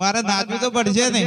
મારે નાચવું તો પડશે ને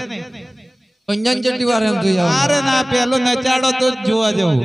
અંજન ચટ્ટી વારે એમ જોઈએ અરે ના પેલો નચાડો તો જોવા જવું.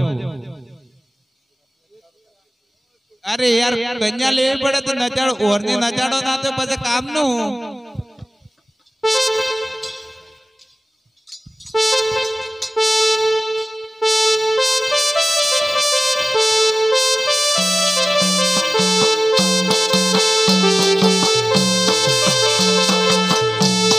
અરે યાર કન્યા લેવી પડે તો નચાડો. ઓર ને નચાડો ના તો પછી કામનું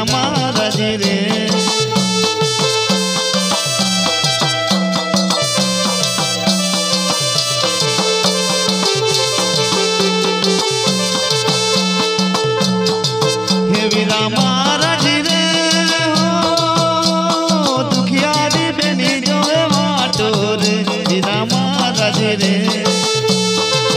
আমার রে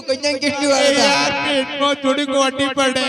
તું કંજન કેટલી વાર અરે હતા? યાર પેટમાં થોડી ગોટી પડે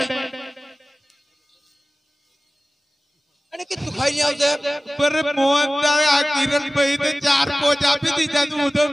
અરે કે તું ખાઈ નહીં આવશે? પર મોહન તારે આ કિરણભાઈ તો ચાર પોચ આપી દીધા તું તો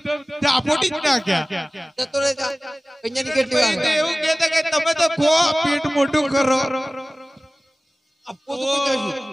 ચાપોટી જ નાખ્યા જતો રહે જા. કંજન કેટલી વાર ભાઈ તો હતા? એવું કહેતા કે તમે તો ખો પેટ મોટું કરો આપવું તો કોઈ કશું.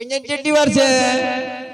કંજન કેટલી વાર છે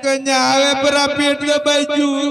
કન્યા આવે પર આ પેટ દબાઈ ગયું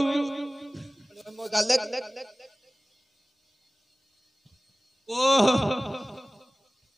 ઓહ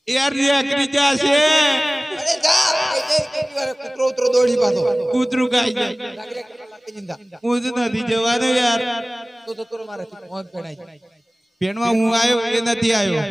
યાર રેકરી જાશે અરે જા કંજન કૂતરો ઉતરો દોડી પાછો કૂતરું ખાઈ જાય. હું તો નથી જવાનું યાર તો પેણાય. પેણમાં હું આવ્યો એ નથી આવ્યો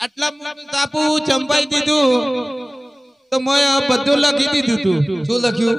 આટલા મોટું તાપુ ચંપાઈ દીધું તો મેં બધું લખી દીધું તું શું લખ્યું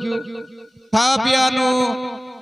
ખાવા પીવાનું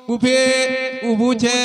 બુફે ઊભું છે.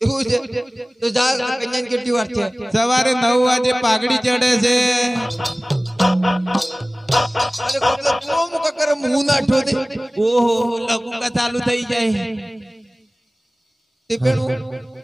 એવું છે? તો જા કંજન કેટલી વાર છે? સવારે નવ વાગે પાઘડી ચડે છે. અરે કોકલા તું મુકા કરે મું ના ઠોદે ઓહો લઘુકા ચાલુ થઈ જાય. તે પેણું?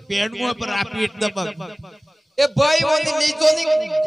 પેડમાં પર આ દબક એ ભાઈ ઓની નીચો ની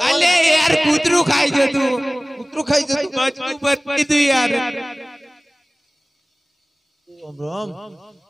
અલે યાર કૂતરું ખાઈ જતું. કૂતરું ખાઈ જતું? બચકું બચકી તું યાર.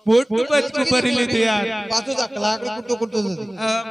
મોટું બચકું ભરી લીધું યાર. પાછો જા કલાક કૂટો કૂટો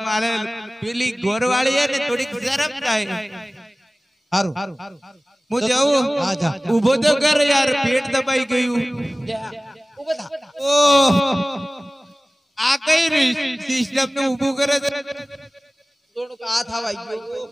મારે પેલી ઘોરવાળી છે ને થોડીક શરમ થાય. હારું. હું જાઉં? હા તો કર યાર પેટ દબાઈ ગયું. આ કઈ સિસ્ટમ ને ઊભું કરે છે? ગયો.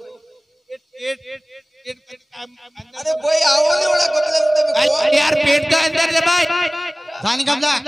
અરે ભાઈ આવો ને ઓલા કપલા તમે યાર પેટ તો અંદર દબાય. સાની કમલા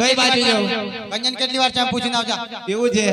કઈ બાજુ જાઉં કંજન કેટલી વાર ચા પૂછીને આવજા એવું છે?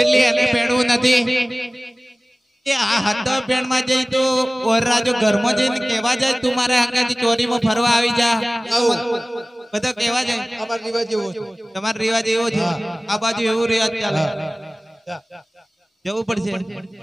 એટલે એને પેડવું નથી. એ આ હતો પેણમાં જઈ તો પોરરાજો ઘરમાં જઈને કેવા જાય? તું મારે હંગાથી ચોરીમાં ફરવા આવી જા. બધા કેવા જાય? અમાર રિવાજ એવો તમારો રિવાજ એવો છે? આ બાજુ એવું રિવાજ ચાલે. જવું પડશે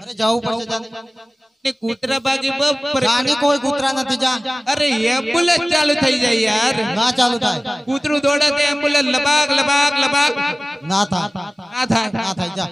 અરે જવું પડશે જા ને કૂતરા બાજી બપ જાની કોઈ કૂતરા નથી જા અરે એમ્બ્યુલન્સ ચાલુ થઈ જાય યાર ના ચાલુ થાય કૂતરું દોડે તો એમ્બ્યુલન્સ લબાક લબાક લબાક ના થાય ના થાય ના થાય જા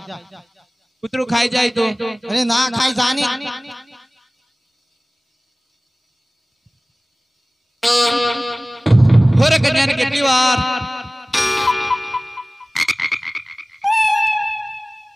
કૂતરું ખાઈ જાય તો અરે ના ખાઈ જાની હોરે કન્યાને કેટલી વાર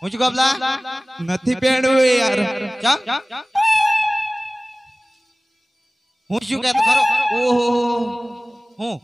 હું શું કબલા નથી પહેરવું યાર. ચા હું શું કહેતો ખરો? ઓહો. હું.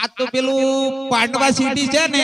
આ તો પેલું પાંડવા સિટી છે ને.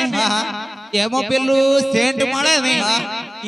એમાં પેલું સેન્ટ મળે ને.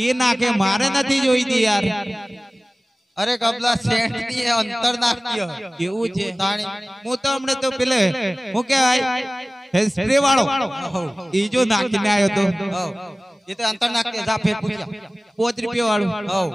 એ નાખે. મારે નથી જોઈતી યાર. અરે ગબલા સેન્ટની અંતર નાખ્યો એવું છે. હું તો હમણે તો પેલે હું કહેવાય સ્પ્રે વાળો. ઈ જો નાખીને આવ્યો તો. એ તો અંતર નાખ્યો જા ફેર પૂછ્યા પોચ રૂપિયા વાળું હવ.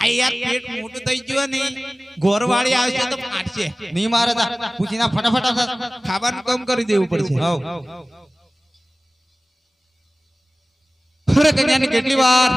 આ યાર પેટ મોટું થઈ ગયું ને. ગોરવાળી આવશે તો ફાટશે નહીં મારે પૂછીના ફટાફટ. ખાવાનું કમ કરી દેવું પડશે. હવ. અરે કન્યાની કેટલી વાર.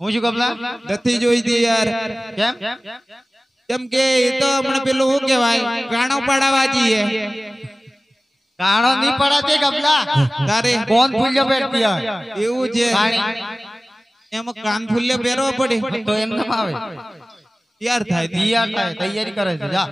હું શું કમલા નથી જોઈતી યાર. કેમ? કેમ કે એ તો હમણાં પેલું શું કેવાય ગાણો પડાવા જઈએ. કાણો નહીં પડાતે ગબલા તારે કોણ ફૂલ્યો બેઠતી એવું છે. એમાં કાન ફૂલ્યો પહેરવો પડે. તો એમ ના આવે તૈયાર થાય તૈયાર થાય. તૈયારી કરે છે. જા.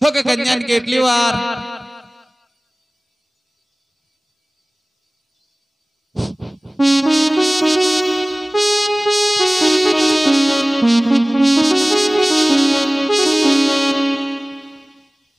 હો કે કન્યાને કેટલી વાર?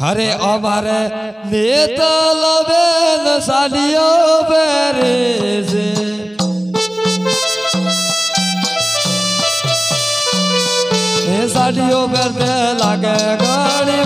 हरे अमर नेत लवे बेल सालियो बेरेज। सालियो बेरे लागे गाड़ी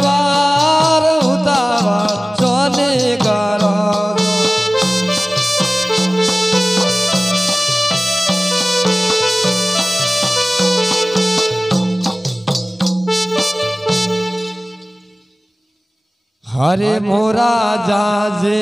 અરે મોરા જાજે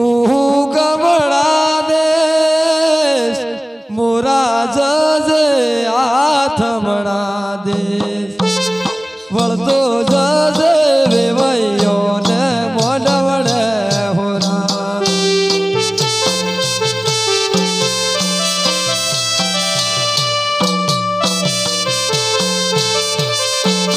ઉગવડા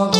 બોમ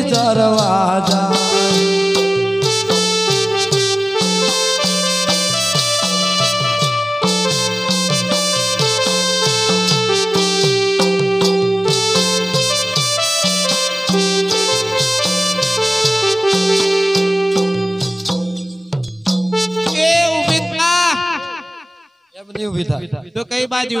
કઈ બાજુ?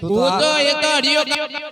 તો હું તો એ તો અડિયો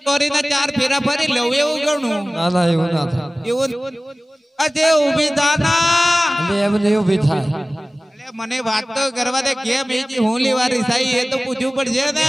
કરીને ચાર ફેરા ફરી લઉં એવું ગણું. ના ના એવું ના થાય. એવું અજે ઊભી થાના એટલે એમની ઊભી થાય મને વાત તો કરવા દે કેમ? એ હું લેવા રીસાઈ એ તો પૂછવું પડશે ને.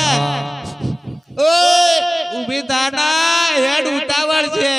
ઓય ઊભી થાના હેડ ઉતાવળ છે.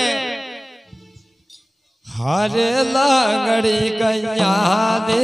હરે લાંગડી કૈયા ને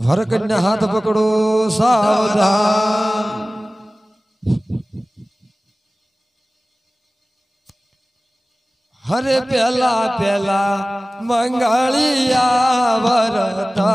वरकन्या हाथ पकड़ो सावधान। हरे प्याला प्याला मंगलिया वरता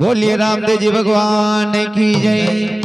बोलिए रामदेव जी भगवान की जय।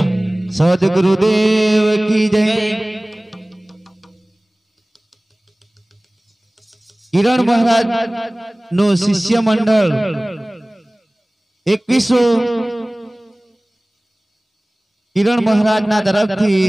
सदगुरुदेव की जय કિરણ મહારાજ નું શિષ્ય મંડળ એકવીસો કિરણ મહારાજ ના તરફથી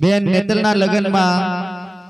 બેન નેતલના લગ્નમાં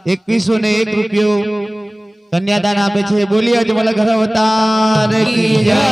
એકવીસો ને એક રૂપિયો કન્યાદાન આપે છે બોલીએ અજમલ ઘર અવતાર કી જય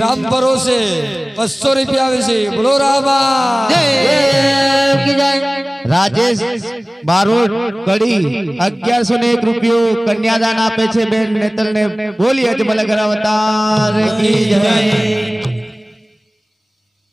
રામ ભરોસે બસો રૂપિયા આવે છે બોલો રામા રાજેશ બારોટ કડી અગિયારસો ને એક રૂપિયો કન્યાદાન આપે છે બેન નેતલ ને બોલી અજમલ ઘર અવતાર કી જય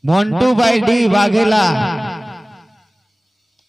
મોન્ટુભાઈ ડી વાઘેલા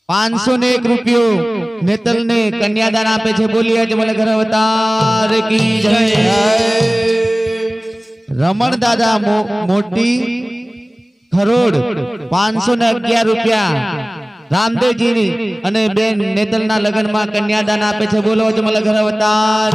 પાંચસો ને એક રૂપિયો નેતલ ને કન્યાદાન આપે છે, બોલી અજમલ ઘર અવતાર કી જય. રમણ દાદા મોટી ખરોડ પાંચસો ને અગિયાર રૂપિયા. રામદેવજી અને બેન નેતલ ના લગ્નમાં કન્યાદાન આપે છે, બોલો જમલ ઘર અવતાર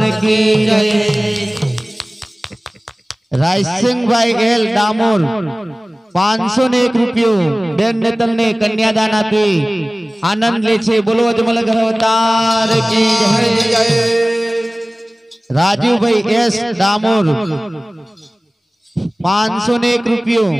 રાયસિંગભાઈ એલ ડામોર પાંચસો ને એક રૂપિયો બેન નેતલ ને કન્યાદાન આપી. આનંદ લે છે બોલો અજમલ ઘર અવતાર કી જય રાજુભાઈ એસ ડામોર પાંચસો ને એક રૂપિયો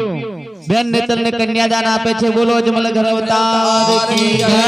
બેન નેતલ ને કન્યાદાન આપે છે બોલો અજમલ ઘર અવતાર કી જય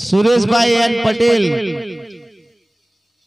સુરેશભાઈ એન પટેલ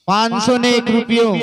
પાંચસો ને એક રૂપિયો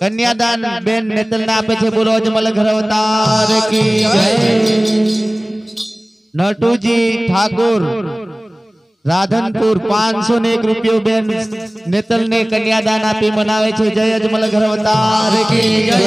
કન્યાદાન બેન નેતલ ને આપે છે બોલો અજમલ ઘર અવતાર કી જય નટુજી ઠાકોર રાધનપુર પાંચસો ને એક રૂપિયો બેન નેતલ ને કન્યાદાન આપી મનાવે છે જય અજમલ ઘર અવતાર કી જય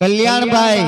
કલ્યાણભાઈ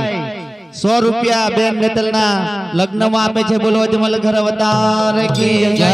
સો રૂપિયા બેન નેતલ ના લગ્ન માં આપે છે બોલો અજમલ ઘર અવતાર કી જય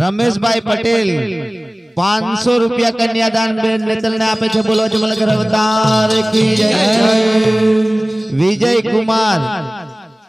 રમેશભાઈ પટેલ પાંચસો રૂપિયા કન્યાદાન બેન નેતલ ને આપે છે બોલો અજમલ ઘર અવતાર કી જય વિજય કુમાર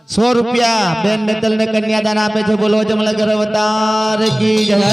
સો રૂપિયા બેન નેતલ ને કન્યાદાન આપે છે બોલો જમલ ઘર અવતાર કી જય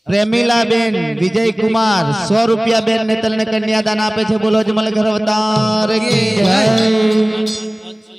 પ્રેમીલા બેન વિજય કુમાર સો રૂપિયા બેન નેતલ ને કન્યાદાન આપે છે બોલો જમલ ઘર અવતાર કી જય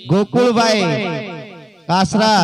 ગોકુળભાઈ કાસરા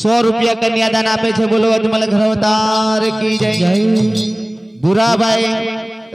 सौ रुपया कन्यादान आपे छे बोलो अजमल घर घरवतार की जय। बुरा भाई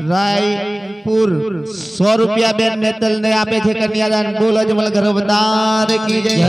रायपुर सौ रुपया बेन नेतल ने आपे छे कन्यादान बोलो अजमल घर घरवतार की जय।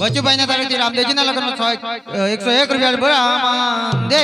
बच्चू भाई ने तारे तरफ़ रामदेव जी ने लगन 101 रुपया बुरा हाँ, हाँ, दे।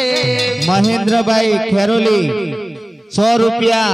महेंद्र भाई खेरोली सौ रुपया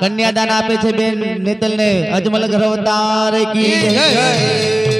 कन्यादान आपे छे बेन नेतल ने अजमल घर घरवतार की जय।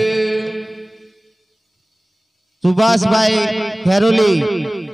સુભાષભાઈ ખેરોલી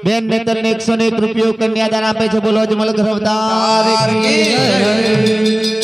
બેન નેતલ ને એકસો ને એક રૂપિયો કન્યાદાન આપે છે બોલો અજમલ ઘર અવતાર કી જય.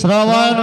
શ્રવણ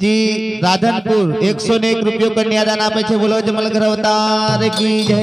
જી રાધનપુર એકસો ને એક રૂપિયો કન્યાદાન આપે છે બોલો જમલ ગ્રહ અવતાર કી જય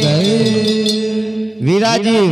વીરાજી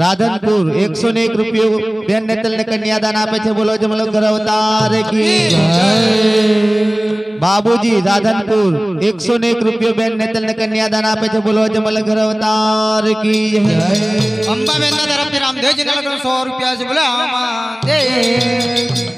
રાધનપુર એકસો ને એક રૂપિયો બેન નેતલ ને કન્યાદાન આપે છે બોલો જમલ ગ્રહ અવતાર કી જય बाबूजी राधनपुर एक सौ एक रुपये बहन नेतल ने कन्यादान आप बोलो जमल घर अवतार की अंबा बेंदा तरफ़ रामदेव जी सौ रुपया से बोला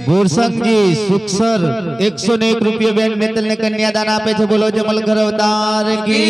गुरसंग जी सुखसर एक सौ एक रुपये बहन नेतल ने कन्यादान आप बोलो जमल घर अवतार की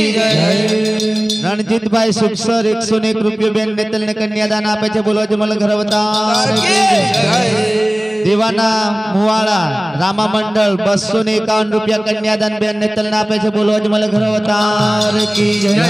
रणजीत भाई सुखसर एक सौ एक रुपये बहन नेतल ने कन्यादान आप बोलो जमल घर अवतार की દેવાના મુવાડા રામા મંડળ બસો ને એકાવન રૂપિયા કન્યાદાન બેન નેતલ ને આપે છે બોલો જમલ ઘર અવતાર કી જય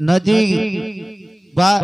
નજીક બા-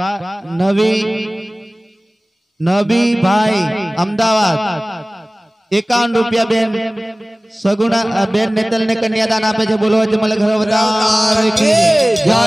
નવી નબી ભાઈ અમદાવાદ એકાવન રૂપિયા બેન સગુણા બેન નેતલ ને કન્યાદાન આપે છે બોલો અજમલ ઘર અવતાર કી જય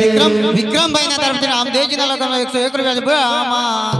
વિક્રમ વિક્રમભાઈના તરફથી રામદેવજીના લગ્ન એકસો એક રૂપિયા છે બોલે આમાં દે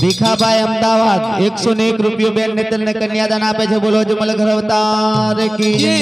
ભીખાભાઈ અમદાવાદ એકસો ને એક રૂપિયો બેન નેતલ ને કન્યાદાન આપે છે બોલો અજમલ ઘર અવતાર કી જય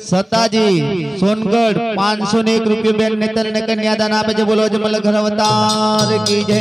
સતાજી સોનગઢ પાંચસો ને એક રૂપિયો બેન નેતલ ને કન્યાદાન આપે છે બોલો અજમલ ઘર અવતાર કી જય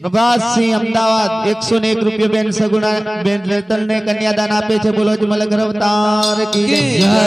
પ્રભાતસિંહ અમદાવાદ એકસો ને એક રૂપિયો બેન સગુણા બેન નેતલ ને કન્યાદાન આપે છે બોલો અજમલ ઘર અવતાર કી જય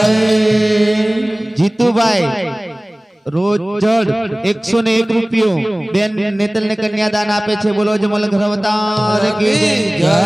જીતુભાઈ રોજડ એકસો ને એક રૂપિયો બેન નેતલ ને કન્યાદાન આપે છે બોલો અજમલ ઘર અવતાર કી જય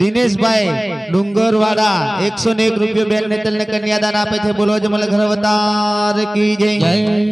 દિનેશભાઈ ડુંગરવાડા એકસો ને એક રૂપિયો બેન નેતલ ને કન્યાદાન આપે છે બોલો અજમલ ઘર અવતાર કી જય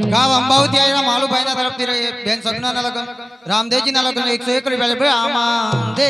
ગામ અંબાવતી આવેલા માલુભાઈના તરફથી રહે- બેન સગનાના લગ્ન રામદેવજીના લગ્ન એકસો એક રૂપિયા છે બોલે આમાં દે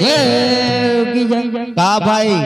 કાભાઈ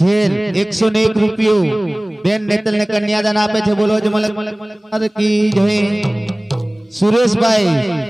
ઝેર એકસો ને એક રૂપિયો બેન નેતલ ને કન્યાદાન આપે છે બોલો અજમલ ઘર કી જય સુરેશભાઈ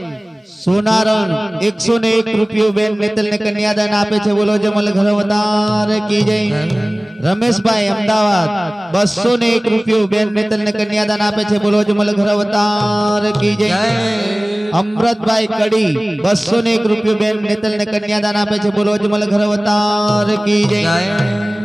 સોનારણ એકસો ને એક રૂપિયો બેન નેતલ ને કન્યાદાન આપે છે બોલો જમલ ઘર અવતાર કી જય રમેશભાઈ અમદાવાદ બસો ને એક રૂપિયો બેન નેતલ ને કન્યાદાન આપે છે બોલો જમલ ઘર અવતાર કી જય અમૃતભાઈ કડી બસો ને એક રૂપિયો બેન નેતલ ને કન્યાદાન આપે છે બોલો જમલ ઘર અવતાર કી જય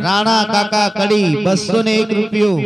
રાણા કાકા કડી બસો ને એક રૂપિયો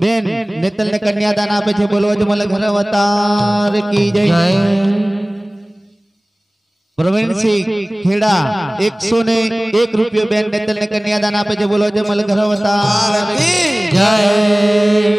બેન નેતલ ને કન્યાદાન આપે છે બોલો જમલ ઘર અવતાર કી જય પ્રવીણસિંહ ખેડા એકસો ને એક રૂપિયો બેન નેતલ ને કન્યાદાન આપે છે બોલો જમલ ઘર અવતાર જય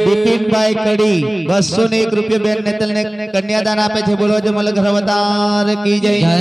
બિપિનભાઈ કડી બસો ને એક રૂપિયો બેન નેતલ ને કન્યાદાન આપે છે બોલો જમલ ઘર અવતાર કી જય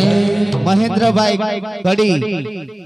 મહેન્દ્રભાઈ કડી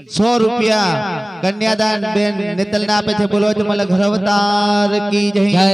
સો રૂપિયા કન્યાદાન બેન નેતલ ને આપે છે બોલો જમલ ઘર અવતાર કી જય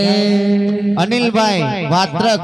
અનિલભાઈ વાત્રક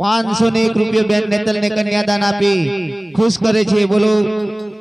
પાંચસો ને એક રૂપિયો બેન નેતલ ને કન્યાદાન આપી. ખુશ કરે છે, બોલો.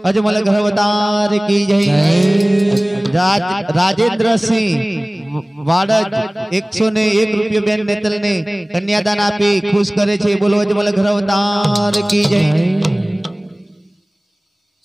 અજમલ ઘર વતાર કી જય. રાજેન્દ્ર રાજેન્દ્રસિંહ વાડજ એકસો ને એક રૂપિયો બેન નેતલ ને કન્યાદાન આપી. ખુશ કરે છે, બોલો અજમલ ઘર વતાર કી જય.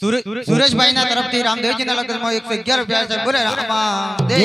સુરે- સુરેશભાઈના તરફથી રામદેવજીના લગ્નમાં એકસો અગિયાર રૂપિયા છે બોલે આમાં દે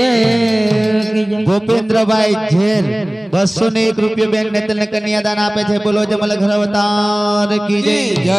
ભૂપેન્દ્રભાઈ ઝેર બસો ને એક રૂપિયો બેન નેતલ ને કન્યાદાન આપે છે બોલો જમલ ઘર અવતાર કી જય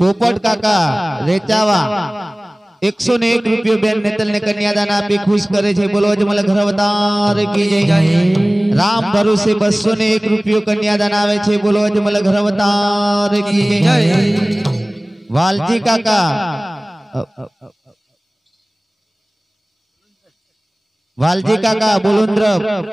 પોપટ કાકા રેચાવા એકસો ને એક રૂપિયો બેન નેતલ ને કન્યાદાન આપી ખુશ કરે છે બોલો જમલ ઘર અવતાર કી જય રામ ભરોસે બસો ને એક રૂપિયો કન્યાદાન આવે છે બોલો જમલ ઘર અવતાર કી જય વાલજી કાકા વાલજી કાકા બોલુંદ્ર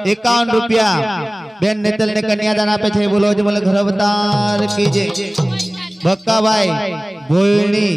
એકાવન રૂપિયા બેન નેતલ ને કન્યાદાન આપે છે બોલો અજમલ ઘર અવતાર કીજે બક્કાભાઈ ભોયણી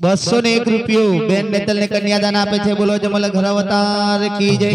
બસો ને એક રૂપિયો બેન નેતલ ને કન્યાદાન આપે છે બોલો અજમલ ઘર અવતાર કી જય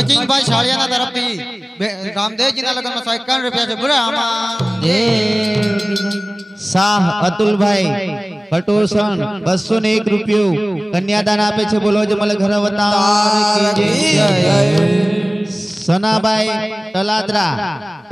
સચિનભાઈ શાળિયાના તરફથી બે- રામદેવજીના લગ્નમાં સો એકાવન રૂપિયા છે બોલે આમાં શાહ અતુલભાઈ પટોસણ બસો ને એક રૂપિયો કન્યાદાન આપે છે. બોલો મને ઘર સનાભાઈ તલાદરા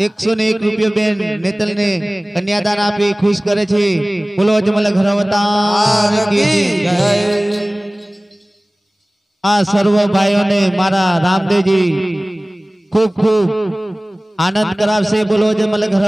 એકસો ને એક રૂપિયો બેન નેતલ ને કન્યાદાન આપી ખુશ કરે છે. બોલો મને ઘર આ સર્વ ભાઈઓને મારા રામદેવજી ખૂબ ખૂબ આનંદ કરાવશે. બોલો મને ઘર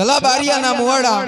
ગલા બારિયાના મુવાડા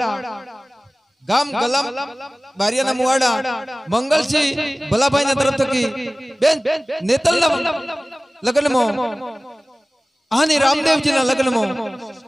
ગામ ગલમ બારિયાના મુવાડા મંગલસિંહ ભલાભાઈના તરફ થકી બેન નેતલના લગ્નમાં આની રામદેવજીના લગ્નમાં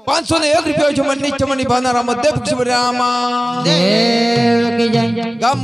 પાંચસો ને એક રૂપિયા જમણની ચમણની બાના મધ્ય રામા દેવ કી જય ગામ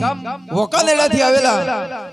વોકાનેડાથી આવેલા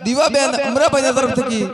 દીવાબેન અમરાભાઈના તરફ થકી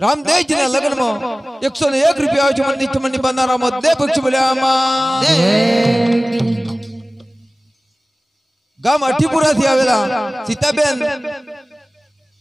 રામદેવજીના લગ્નમાં એકસો ને એક રૂપિયા જમણની ચમણની દે પક્ષ બોલ્યામાં ગામ અઠીપુરાથી આવેલા સીતાબેન.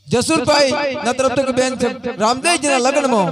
જસુરભાઈ ના તરફ બેન છે. રામદેવજીના લગ્નમાં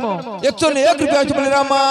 એકસો ને એક રૂપિયા છે બલિરામા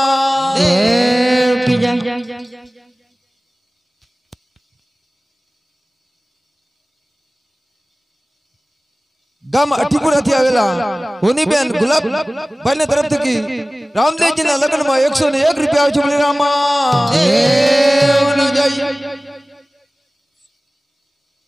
દેવ કી જય ગામ અઠીપુરાથી આવેલા હોનીબેન ગુલાબ ભાઈ ના તરફ થકી રામદેવજીના લગ્નમાં એકસો ને એક રૂપિયા છે બલિરામા દેવનો જય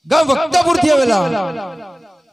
ગામ વક્તાપુર થી આવેલા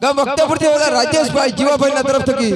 ગામ વક્તાપુર થી આવેલા રાજેશભાઈ જીવાભાઈ ના તરફ થકી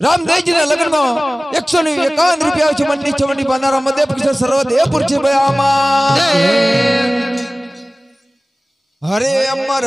રામદેવજી ના લગ્નમાં એકસો ને એકાવન રૂપિયા છે મંડી ચમંડી બાનારા મધ્ય કિશોર સર્વત એ પુરજી બયામાં હરે અમર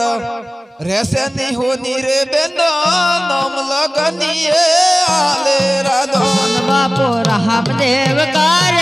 रेसनी हो नीरे बेनो लगनी है आले राधन बापो राम देव कार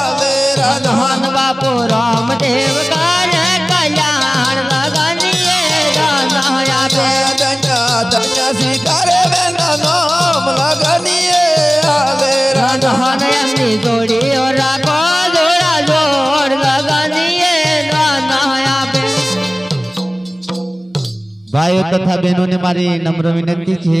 ભાઈઓ તથા બહેનોને મારી નમ્ર વિનંતી છે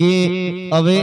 કે હવે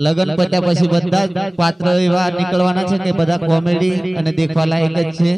લગન પત્યા પછી બધા પાત્ર એવા નીકળવાના છે કે બધા કોમેડી અને દેખવા લાયક જ છે?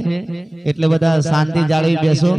એટલે બધા શાંતિ જાળવી બેસો.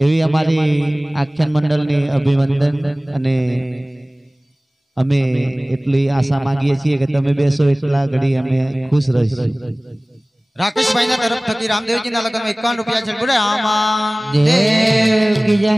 એવી અમારી આખ્યાન મંડળની અભિનંદન અને અમે એટલી આશા માંગીએ છીએ કે તમે બેસો એટલા ઘડી અમે ખુશ રહીશું. રાકેશભાઈ ના તરફ થકી રામદેવજી ના લગ્નમાં એકાવન રૂપિયા છે બોલે આમાં દેવ કી જય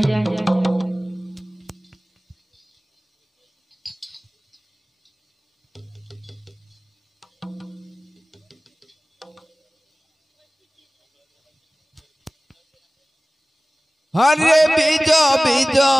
હરે બીજો બીજો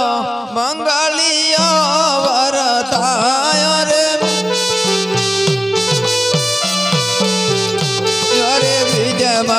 મંગલિયો વરતાય રે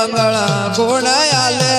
મંગળ ગુણયાલે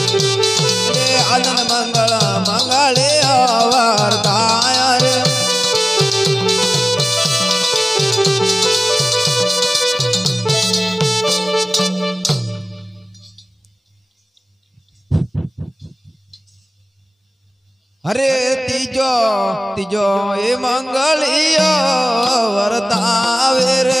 મંગળિયો વર્તાવે રે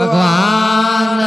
ભગવાન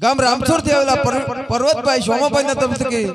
ગામ રામસોર થી આવેલા પર- પર્વતભાઈ સોમાભાઈ ના તરફ થકી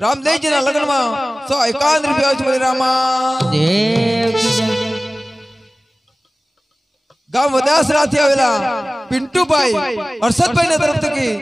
રામદેવજી ના લગ્ન માં સો એકાવન રૂપિયા છે રામા દેવ કી જય ગામ વદાસરા થી આવેલા પિન્ટુભાઈ હર્ષદભાઈ ના તરફ થકી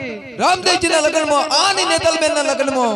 રામદેવજી ના લગ્ન માં આની નેતલબેન ના લગ્ન માં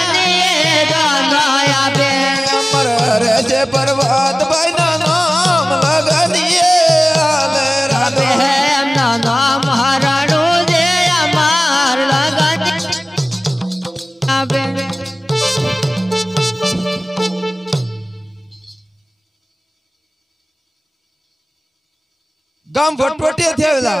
ગામ વટવટિયા થી આવેલા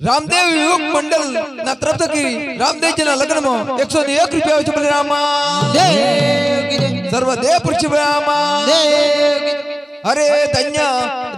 રામદેવ યુગ મંડળ ના તરફથી રામદેવજી ના લગ્ન માં એકસો ને એક રૂપિયા છે બોલે રામા સર્વ દેવ પુરુષ રામા અરે ધન્ય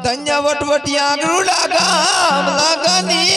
ધન્ય વટવટિયા ગરુડા ગામ લગની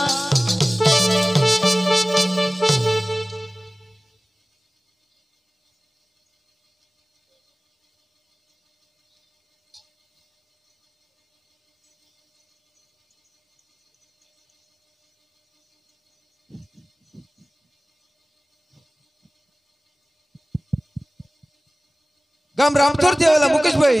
ગામ રામસર થી આવેલા મુકેશભાઈ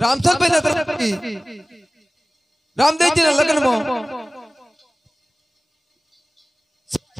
રામસરભાઈ ના તરફથી રામદેવજી ના લગ્ન માં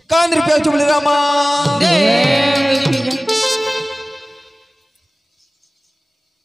કાન રૂપિયા છે બોલે રામા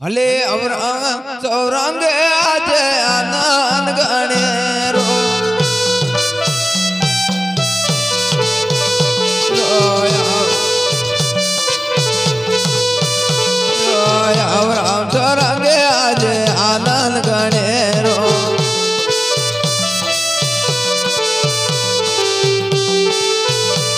હલે અવરા સૌરંગ આજે આનંદ ગણે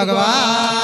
ભગવાન.